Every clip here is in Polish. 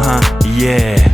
Aha, yeah.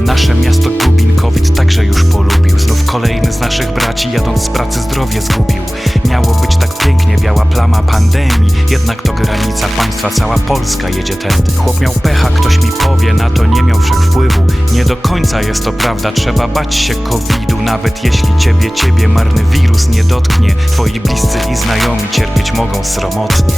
Nasze miasto Gubinkowic także już polubił. Znów kolejny z naszych braci jadąc z pracy zdrowie zgubił. Miało być tak pięknie, biała plama pandemii. Jednak to granica państwa, cała Polska jedzie tędy. Chłop miał pecha, ktoś mi powie, na to nie miał wszechwpływu Nie do końca jest to prawda, trzeba bać się covidu Nawet jeśli ciebie, ciebie marny wirus nie dotknie. Twoi bliscy znajomi cierpieć mogą sromotnie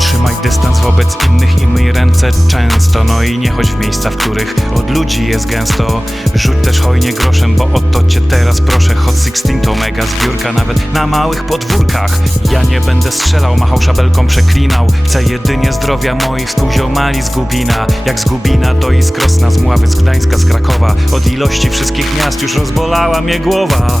ręce często No i nie chodź w miejsca, w których od ludzi jest gęsto. Rzuć też hojnie groszem, bo o to cię teraz proszę. Hot 16 to mega zbiórka nawet na małych podwórkach. Ja nie będę strzelał, machał szabelką, przeklinał. Chcę jedynie zdrowia moich współziomali z Gubina. Jak z Gubina to i z Krosna, z Mławy, z Gdańska, z Krakowa. Od ilości wszystkich miast już rozbolała mnie głowa.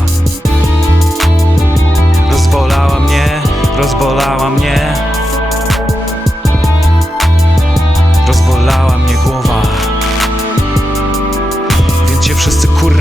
Rozbolała mnie Rozbolała mnie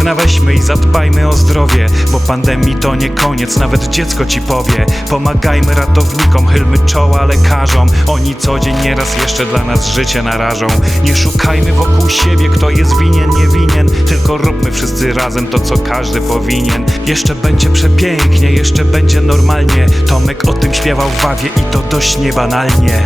kurna weźmy i zadbajmy o zdrowie Bo pandemii to nie koniec, nawet dziecko ci powie. Pomagajmy ratownikom, chylmy czoła lekarzom. Oni co dzień nieraz jeszcze dla nas życie narażą. Nie szukajmy wokół siebie, kto jest winien, nie winien. Tylko róbmy wszyscy razem to, co każdy powinien. Jeszcze będzie przepięknie, jeszcze będzie normalnie. Tomek o tym śpiewał w Wawie i to dość niebanalnie.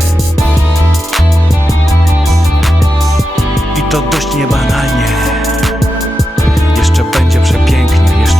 I to dość niebanalnie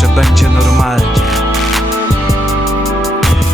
jeszcze będzie normalnie.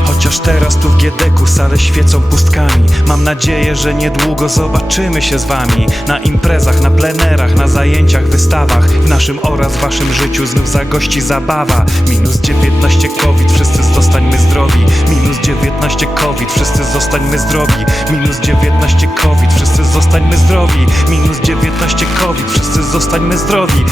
Chociaż teraz tu w Giedeku sale świecą pustkami. Mam nadzieję, że niedługo zobaczymy się z wami. Na imprezach, na plenerach, na zajęciach, wystawach. W naszym oraz waszym życiu znów zagości zabawa. Minus 19 COVID, wszyscy zostańmy zdrowi. Minus 19 COVID, wszyscy zostańmy zdrowi. Minus 19 COVID, wszyscy zostańmy zdrowi. Minus 19 COVID, wszyscy zostańmy zdrowi.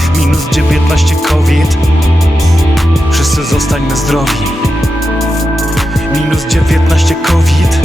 Minus 19 COVID Wszyscy zostańmy zdrowi. Minus 19 COVID